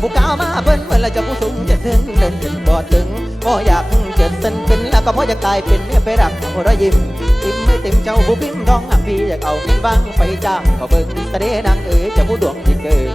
ผู้กล้ามาเพิ่นเมื่อไรจะผู้สูงจะถึงเดินถึงบ่ถึงบ่อยากเจ็ดเส้นขึ้นแล้วก็บ่อยากตายเป็นเมียไปรักหัวราะยิ้มยิ้มไม่เต็มเจ้าผู้พิมพ์ร้องอ่างพี่อยากเอาเงินบ้างไปจ้างขาเบิ่งแสดงนางเอ๋ยจะผู้ดวงที่เกิด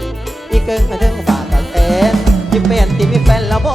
ที่เกินมาถึงฝากกันแทนยิ้มเป็นที่มีแฟนละบ่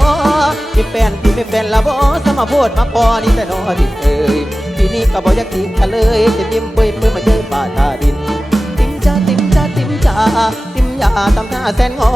ยิ้มเป็นที่มีแฟนละบ่สมาพูดมาพอนี่แต่นอดินเอ๋ยปีนี้ก็บ่อยากทิ้งกันเลยจะยิ้มเปื่อยเปื่อยมาเจอป่าตาดินติ๋มจ้าติ๋มจ้าติ๋มจ้า ยาตำท่าแสนงอ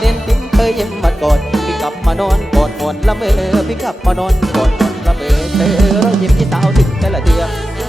เด่นติ๋มเคยยิ้มมัดกอดพี่กลับมานอนกอดหมดละเมอพี่กลับมานอนกอดหมดละเมอเธอเรายิ้มที่สาวติ๋มแต่ละเดือน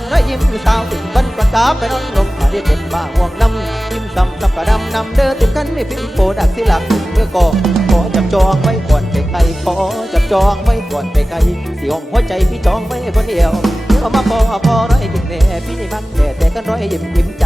เรายิ้มสาวติ๋มบันกระกาไปนอนลงมาได้เป็นบ้าห่วงน้ำยิ้มซ้ำซ้ำกระดำนำเด้อติ๋มกันไม่พิมโปดักสิหลักเมื่อก่อนขอจับจองไว้ก่อนไกลขอจับจองไว้ก่อนไกลๆสิห้องหัวใจพี่จองไว้คนเดียวเดี๋ยวมาพอพอร้อยยิ้มแน่พี่นี่มักแต่แต่กันร้อยยิ้มยิ้มใจ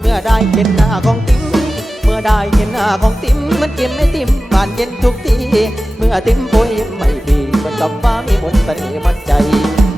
เมื่อได้เห็นหน้าของติ๋ม มื่อได้เห็นหน้าของติ๋มมันก็บไม่ติ๋มบานเย็นทุกที เมื่อติ๋มโพยยิ้มไม่ดีมันกับฟ้ามีมนต์เสน่ห์มัดใจ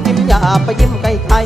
ยิ้มอย่าไปยิ้มใครใคร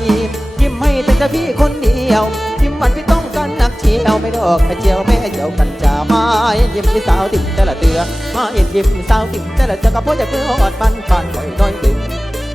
ยิ้มให้แต่พี่คนเดียว ยิ้มมันไม่ต้องการนักเที่ยวไม่ดอกกระเจียวแม่เจ้ากันจ่ามายิ้มที่สาวติ๋มแต่ละเตือมาเห็นยิ้มสาวติ๋มแต่ละเจอกับพ่อจะเพื่ออดบันผ่านหน่อยน้อยดึง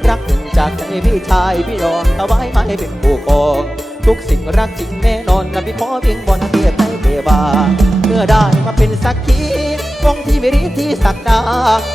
รักหนึ่งจากใจพี่ชายพี่รองตะไว้มาให้เป็นผู้กองทุกสิ่งรักจริงแน่นอนและพี่ขอเพียงบน สักขีวงที่ไม่รีที่สักดา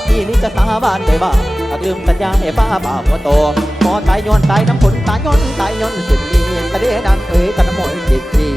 ที่นี้จะสาบานได้บ้างหากลืมสัญญาให้ฟ้าบ่าหัวโตหมอตายย้อนตายน้ำผลตายย้อนตายย้อนสุดนี้ตะเดดังเอ๋ยตะน้ำมนต์จิตจี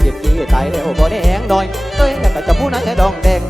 เจ็บจีตายแล้วบ่ได้แหงดอยเอ้ยแล้วก็จะผู้นั้นให้ดองแดง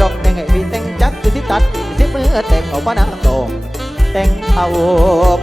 ดองแดงให้พี่แต่งจัดคือสิตัดสิมือแต่งเอาป้านางดองแต่งเอา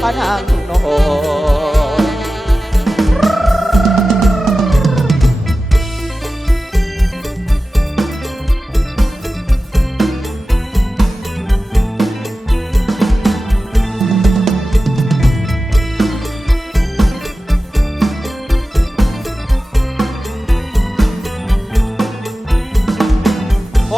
พระนางโนโ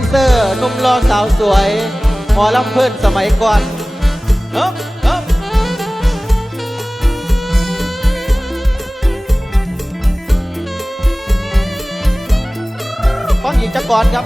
นเซอร์หนุ่มรอสาวสวยหมอลำเพื่อนสมัยก่อนเฮ้บเฮ้บฟังอีกจักก่อนครับ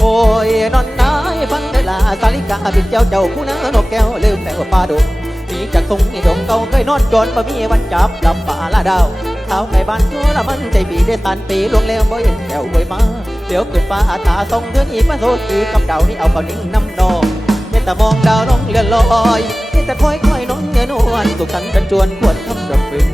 โอ้ยนอนนายฟังได้ลาสาลิกาเป็นเจ้าเจ้าผู้นานกแก้วลืมแต่ว่าปลาดุกห นีจากทงนี่ดงเก่าเคยนอนจนบ่มีวันจับลำป่าละดาวเท้าไก่บ้านชั่วละมันใจปีได้ตันปีลวงแล้วบ่เห็นแก้วไว้มาเดี๋ยวเกิดฟ้าตาส่งเดือนอีกมาโซตีกับดาวนี่เอาเขานิ่งน้ำนองเมื่อแต่มองดาวน้องเลื่อนลอยเมื่อแต่ค่อยค่อยๆน้องเนื้อนวลสุขสันต์กันจวนควรทำรำพึง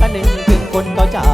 อันหนึ่งถึงคนเขาจ่า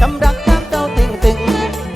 จำรักทักเจ้าตึงตึง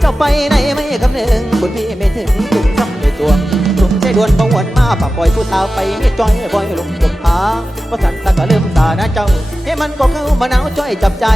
เจ้าไปไหนไม่คำนึงบุญพี่ไม่ถึงจุกช่องในตัว ด่วนประวนมาปากปล่อยผู้สาวไปมีจ้อยบ่อยลงจมหาเพราะสันตะก็ลืมตานะเจ้า ให้มันก็เข้ามาหนาวจ้อยจับใจ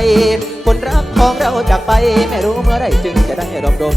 คนรักของเราจากไป ไม่รู้เมื่อไรจึงจะได้ดมดม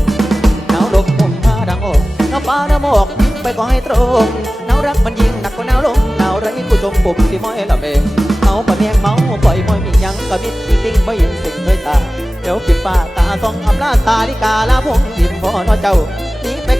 หนาวลมผมผ้าดังอกหนาวฟ้าหนาวหมอกไปก็ให้ตรงหนาวรักมันยิ่งหนักกว่าหนาวลมหนาวไรผู้ชมปุ่มที่ม้อยละเมงเมาปะเมียงเมาปล่อยมอยมียังก็มิดติ้งไม่เห็นสิ่งเลยตาเดี๋ยวปิดป้าตาสองอำลาตาลิกาลาพงดิมพอน้อเจ้า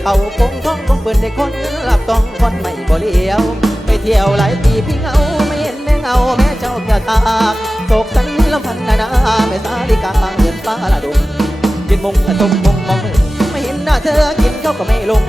เข้าคงท้องคงเปิดได้คนหลับต้องคนไม่บ่เลี้ยว ไปเที่ยวหลายปีพี่เงาไม่เห็นแม่เงาแม่เจ้าแก่ตาโศกสันลำพันนานาแม่สาลิกาเงินป้าละดงกินมงตมมงมองไม่เห็นหน้าเธอกินข้าวก็ไม่ลง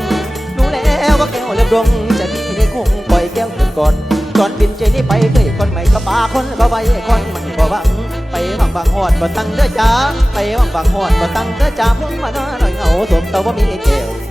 รู้แล้วว่าแก้วเลือบดวงจะมีในคงปล่อยแก้วเกินก่อนก่อนบินเจนี่ไปเคยคนใหม่ก็ปาคนก็ไปคนมันบ่หวังไปวังบางหอดบ่ตั้งเด้อจ้าไปวังบางหอดบ่ตั้งเด้อจ้าพวงมาหน้าหน่อยเหงาสมเตาบ่มีแก้ว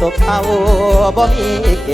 สมเอาบ่มีเก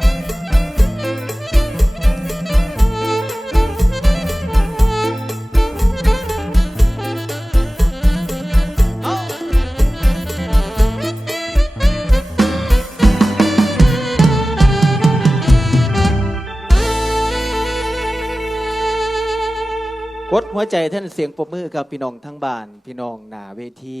ดหัวใจท่านเสียงปรบมือกับพี่น้องทั้งบ้าน พี่น้องหนาเวที